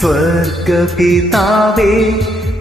സ്വർഗപിതാവേ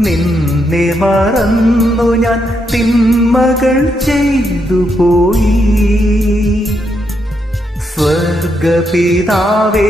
നിന്നെ മറന്നു ഞാൻ തിന്മകൾ ചെയ്തു പോയി സ്വർഗപിതാവേ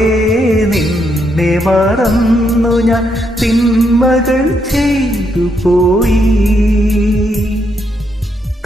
നിന്നെ മറന്നു ഞാൻ തിന്മകൾ ചെയ്തു പോയി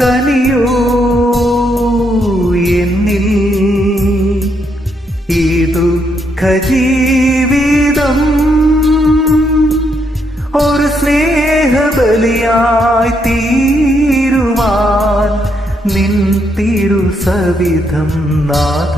കലിയോ എന്നിൽ ഈ ദുഃഖ സ്നേഹബലിയായി തീരുവാൻ നിൻ തിരുസവിധം നാഥ.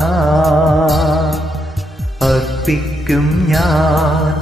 അർപ്പിക്കും ഞാൻ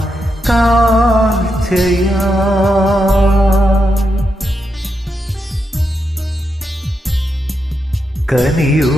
കാഴ്ചയാ കനിയോ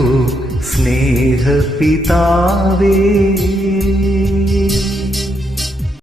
സ്നേഹപിതാവേ.